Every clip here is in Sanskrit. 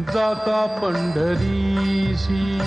जाता पंढरीशी.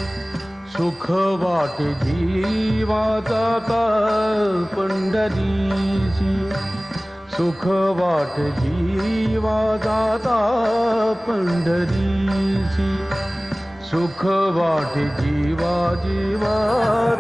सुख वाटे जीवा जाता पंढरीशी. सुख वाटे जीवा जाता पंढरीशी. सुख वाटे जीवा जीवा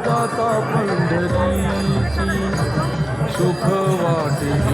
जाता पंढरीशी. सुख वाटे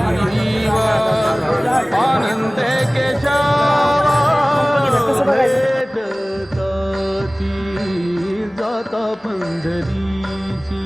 जाता पंढरीची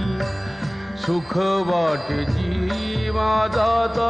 सुख जीवा जाता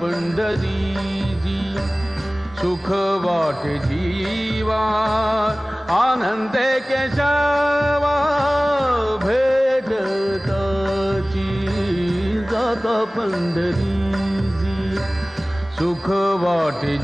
पंढरीची सुख वाटे जीवा आनंदे केशवा भेटताची जाता पंढरीची सुख वाटे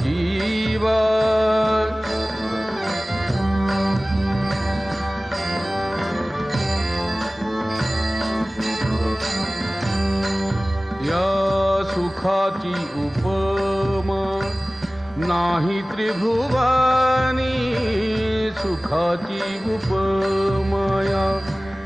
কি উপমা, নাহি ত্রিভুবনী সুখাচি উপমায়া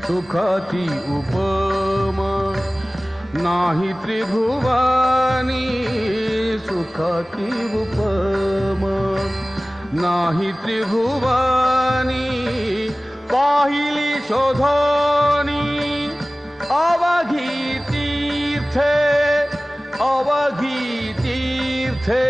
সুখাচি উপমা, নাহি ত্রিভুবনী সুখাচি উপমা, নাহি ত্রিভুবনী পাহিলি শোধনী, অবাঘী তীর্থে अवघी तीर्थे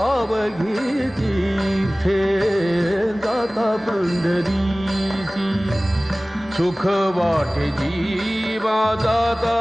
अवघी तीर्थे जाता पंढरीची। सुख वाटे जीवा जाता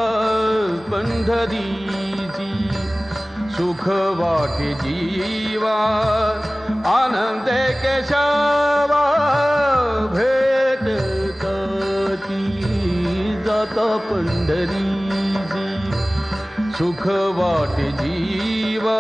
पंढरीची। सुख वाटे जीवा आनंदे केशवा भेटताची जाता पंढरीची सुख वाटे जीवा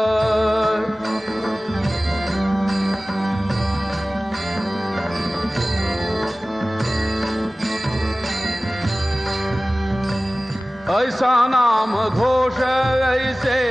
ऐसा नाम घोष ऐसे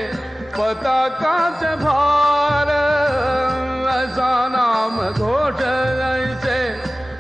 पताकाच भार। ऐसा नाम घोष ऐसे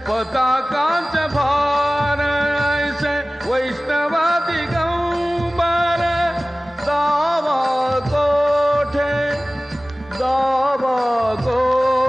पताकाच भार। ऐसे वैष्णवादी गौबर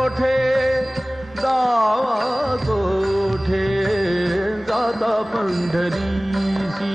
कोठे दावा कोठे दादा पंढरीशी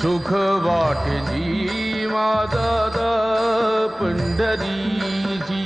सुख वाटे जीवा दादा पंढरीची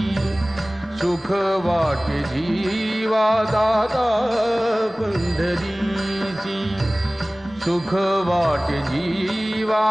सुख वाटे जीवा दादा पंढरीची सुख वाटे जीवा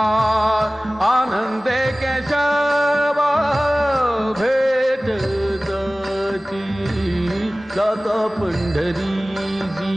जाता पंढरीची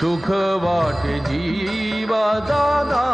सुख वाटे जीवा दादा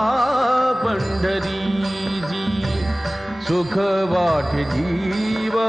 पंढरीची सुख वाटे जीवा।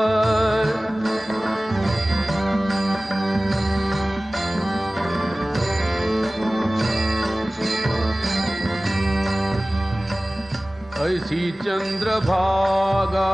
ऐसी चंद्रभागा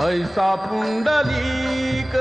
ऐसा पुंडलीक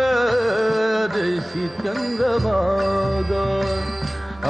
जैसी चंद्रभागा।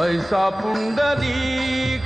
ऐसा पुंडलीक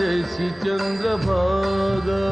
जैसी चंद्रभागा।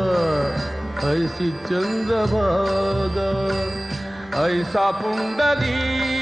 ऐसी चंद्रभागा। ऐसा पुंडलीक